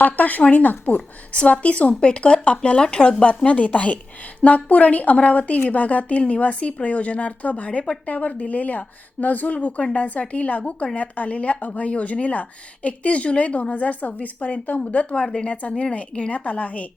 आकाशवाणी नागपूर. स्वाती सोनपेठकर आपल्याला ठळक बातम्या देत आहे. नागपूर आणि अमरावती विभागातील निवासी प्रयोजनार्थ भाडेपट्ट्यावर दिलेल्या नझूल भूखंडांसाठी लागू करण्यात आलेल्या अभय योजनेला एकतीस जुलै दोन हजार सव्वीसपर्यंत मुदतवाढ देण्याचा निर्णय घेण्यात आला आहे.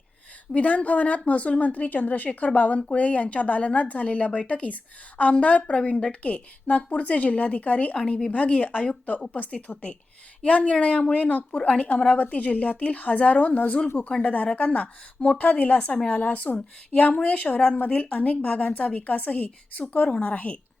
विधान भवनात महसूल मंत्री चंद्रशेखर बावनकुळे यांच्या दालनात झालेल्या बैठकीस आमदार प्रवीण दटके नागपूरचे जिल्हाधिकारी आणि विभागीय आयुक्त उपस्थित होते. या निर्णयामुळे नागपूर आणि अमरावती जिल्ह्यातील हजारो नजूल भूखंडधारकांना मोठा दिलासा मिळाला असून यामुळे शहरांमधील अनेक भागांचा विकासही सुकर होणार आहे.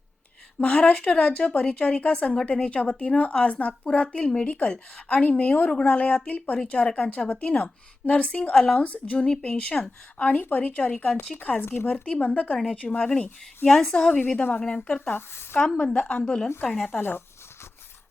महाराष्ट्र राज्य परिचारिका संघटनेच्या वतीनं आज नागपुरातील मेडिकल आणि मेयो रुग्णालयातील परिचारकांच्या वतीनं नर्सिंग अलाउन्स जुनी पेन्शन आणि परिचारिकांची खाजगी भरती बंद करण्याची मागणी यांसह विविध मागण्यांकरता काम बंद आंदोलन करण्यात आलं.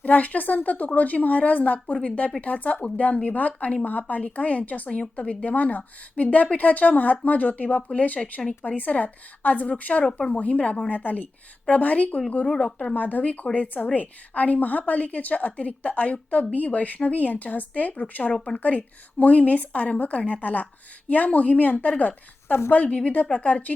राष्ट्रसंत तुकडोजी महाराज नागपूर विद्यापीठाचा उद्यान विभाग आणि महापालिका यांच्या संयुक्त विद्यमानं विद्यापीठाच्या महात्मा ज्योतिबा फुले शैक्षणिक परिसरात आज वृक्षारोपण मोहीम राबवण्यात आली. प्रभारी कुलगुरू डॉक्टर माधवी खोडे चौरे आणि महापालिकेच्या अतिरिक्त आयुक्त बी वैष्णवी यांच्या हस्ते वृक्षारोपण करीत मोहिमेस आरंभ करण्यात आला. या मोहिमेअंतर्गत तब्बल विविध प्रकारची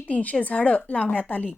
तीनशे झाडं लावण्यात आली.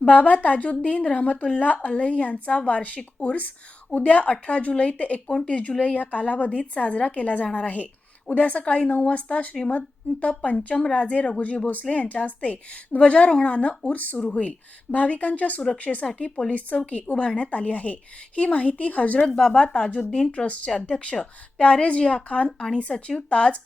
बाबा ताजुद्दीन रहमतुल्ला अलह यांचा वार्षिक उर्स उद्या अठरा जुलै ते एकोणतीस जुलै या कालावधीत साजरा केला जाणार आहे. उद्या सकाळी नऊ वाजता श्रीमंत पंचम राजे रघुजी भोसले यांच्या हस्ते ध्वजारोहणानं उर्स सुरू होईल. भाविकांच्या सुरक्षेसाठी पोलीस चौकी उभारण्यात आली आहे. ही माहिती हजरत बाबा ताजुद्दीन ट्रस्टचे अध्यक्ष प्यारेजिया खान आणि सचिव ताज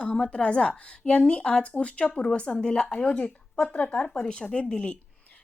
अहमद राजा यांनी आज उर्सच्या पूर्वसंध्येला आयोजित पत्रकार परिषदेत दिली.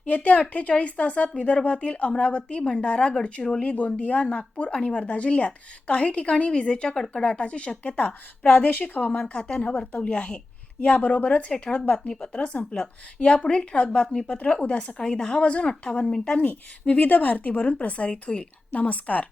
येत्या अठ्ठेचाळीस तासात विदर्भातील अमरावती भंडारा गडचिरोली गोंदिया नागपूर आणि वर्धा जिल्ह्यात काही ठिकाणी विजेच्या कडकडाटाची शक्यता प्रादेशिक हवामान खात्यानं वर्तवली आहे. याबरोबरच हे ठळक बातमीपत्र संपलं. यापुढील ठळक बातमीपत्र उद्या सकाळी दहा वाजून अठ्ठावन्न मिनिटांनी विविध भारतीवरून प्रसारित होईल. नमस्कार.